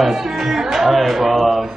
Alright, well, um,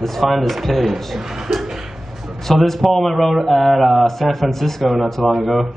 let's find this page. So this poem I wrote at uh, San Francisco not too long ago,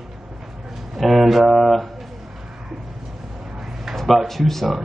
and uh, it's about Tucson.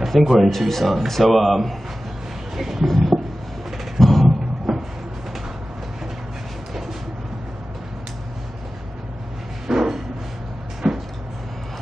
I think we're in Tucson. So, um,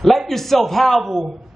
let yourself howl.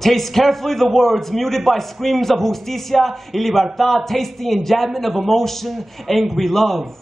Taste carefully the words muted by screams of justicia y libertad, taste the enjambment of emotion, angry love.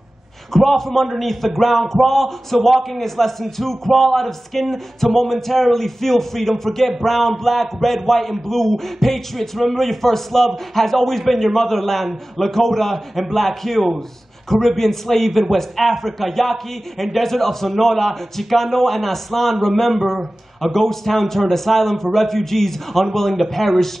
Crawl from underneath the ground, crawl so walking is lesson two. Crawl out of skin to momentarily feel freedom. Forget brown, black, red, white, and blue. Patriots, remember your first love has always been your motherland, Lakota and Black Hills. Caribbean slave in West Africa, Yaqui and desert of Sonora, Chicano and Aztlán, remember a ghost town turned asylum for refugees unwilling to perish.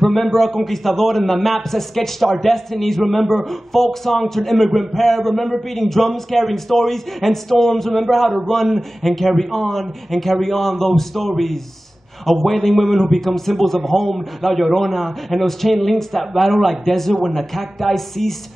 Remember a conquistador in the maps that sketched our destinies. Remember folk song turned immigrant prayer. Remember beating drums, carrying stories and storms. Remember how to run and carry on and carry on those stories of wailing women who become symbols of home, La Llorona, and those chain links that rattle like desert when the cacti cease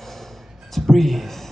to breathe.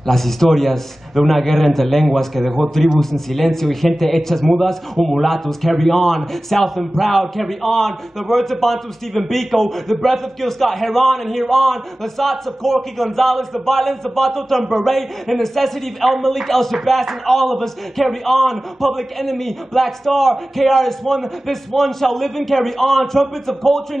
Las historias de una guerra entre lenguas que dejó tribus en silencio y gente hechas mudas o mulatos. Carry on, south and proud, carry on. The words of Bantu Stephen Biko, the breath of Gil Scott Heron, and here on. The thoughts of Corky Gonzalez, the violence of Bato Beret, the necessity of El Malik El Shabazz, and all of us carry on. Public enemy, Black Star, KRS One, this one shall live and carry on. Trumpets of Coltrane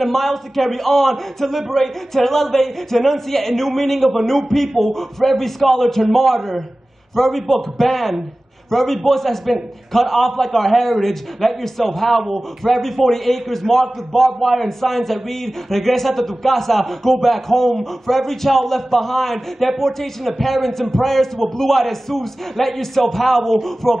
and Miles to carry on, to liberate, to elevate, to enunciate a new meaning of a new people. For every scholar martyr, for every book banned, for every voice that's been cut off like our heritage, let yourself howl. For every 40 acres marked with barbed wire and signs that read, Regresa to tu casa, go back home. For every child left behind, deportation of parents and prayers to a blue-eyed Jesus, let yourself howl. For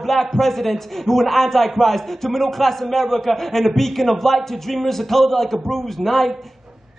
a black president who an antichrist, to middle-class America and a beacon of light to dreamers of color like a bruised night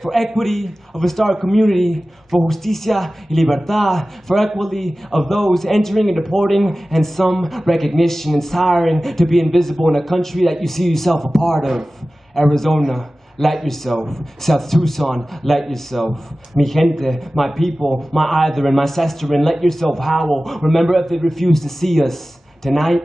for equity of a star community, for justicia y libertad, for equity of those entering and deporting, and some recognition and siren to be invisible in a country that you see yourself a part of. Arizona, let yourself. South Tucson, let yourself. Mi gente, my people, my either and my sister, and let yourself howl. Remember if they refuse to see us, tonight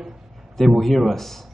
they will hear us.